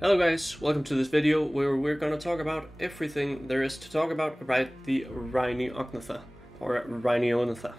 Hello guys, welcome to this video where we're gonna talk about everything there is to talk about about the Rhyniognatha, or Rhynionatha.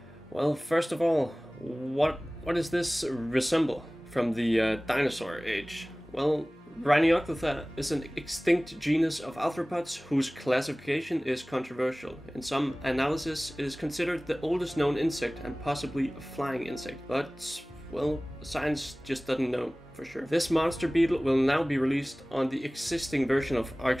Well, first of all, what what does this resemble from the uh, dinosaur age? Well, Rhyniognatha is an extinct genus of arthropods whose classification is controversial. In some analysis, it is considered the oldest known insect and possibly a flying insect, but, well, science just doesn't know for sure. This monster beetle will now be released on the existing version of Ark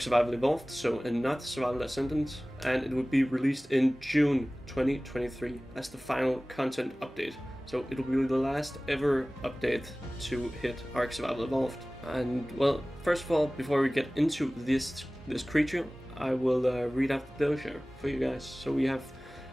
Survival Evolved, so and not Survival Ascended, and it will be released in June 2023 as the final content update. So it will be the last ever update to hit Ark Survival Evolved. And well, first of all, before we get into this this creature, I will uh, read out the dossier for you guys, so we have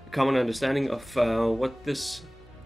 a common understanding of uh, what this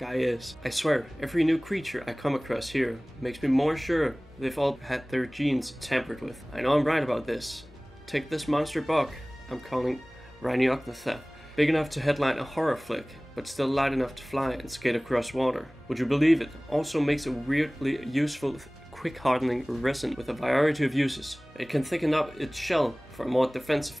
guy is. I swear, every new creature I come across here makes me more sure they've all had their genes tampered with. I know I'm right about this. Take this monster bug I'm calling Rhyniognatha. Big enough to headline a horror flick, but still light enough to fly and skate across water. Would you believe it? Also makes a weirdly useful quick hardening resin with a variety of uses. It can thicken up its shell for a more defensive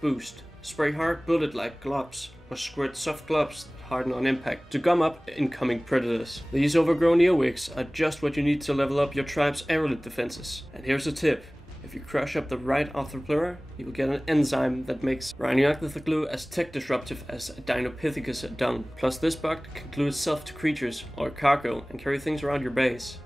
boost, spray hard bullet-like globs, or squirt soft globs harden on impact to gum up incoming predators. These overgrown earwigs are just what you need to level up your tribe's aerolith defenses. And here's a tip. If you crush up the right Arthropleura, you will get an enzyme that makes Rhyniognatha glue as tech disruptive as Dinopithecus dung. Plus this bug can glue itself to creatures or cargo and carry things around your base.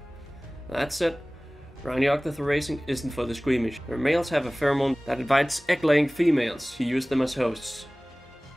That's it. Rhyniognatha racing isn't for the squeamish. Their males have a pheromone that invites egg-laying females to use them as hosts.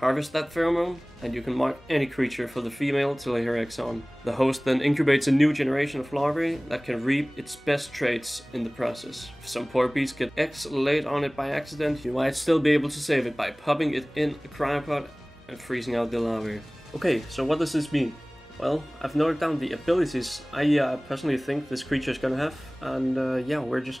Harvest that pheromone, and you can mark any creature for the female to lay her eggs on. The host then incubates a new generation of larvae that can reap its best traits in the process. If some poor beast get eggs laid on it by accident, you might still be able to save it by popping it in a cryopod and freezing out the larvae. Okay, so what does this mean? Well, I've noted down the abilities I uh, personally think this creature is gonna have, and uh, yeah, we're just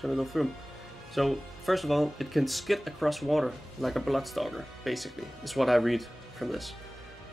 gonna go through them. So, first of all, it can skid across water like a bloodstalker, basically, is what I read from this.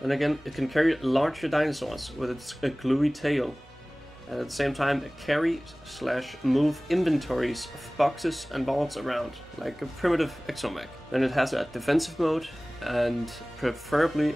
And again, it can carry larger dinosaurs with its gluey tail, and at the same time it carry slash move inventories of boxes and balls around, like a primitive exomech. Then it has a defensive mode, and preferably,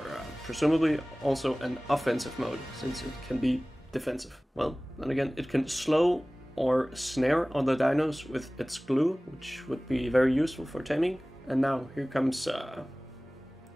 or, uh, presumably also an offensive mode, since it can be defensive. Well, and again, it can slow or snare other dinos with its glue, which would be very useful for taming. And now here comes uh,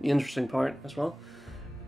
the interesting part as well.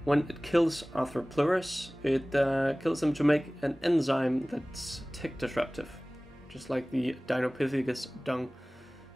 When it kills Arthropleurus, it uh, kills them to make an enzyme that's tick disruptive, just like the Dinopithecus dung.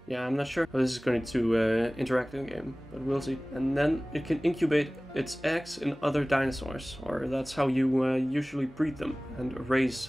Yeah, I'm not sure how this is going to uh, interact in the game, but we'll see. And then it can incubate its eggs in other dinosaurs, or that's how you uh, usually breed them and raise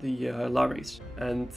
the uh. And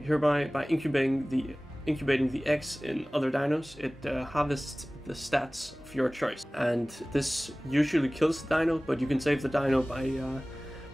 hereby, by incubating the incubating the eggs in other dinos, it uh, harvests the stats of your choice. And this usually kills the dino, but you can save the dino by uh,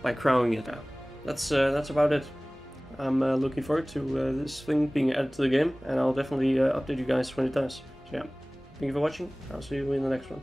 by crowing it out. That's uh, that's about it. I'm uh, looking forward to uh, this thing being added to the game, and I'll definitely uh, update you guys when it does. So yeah, thank you for watching. I'll see you in the next one.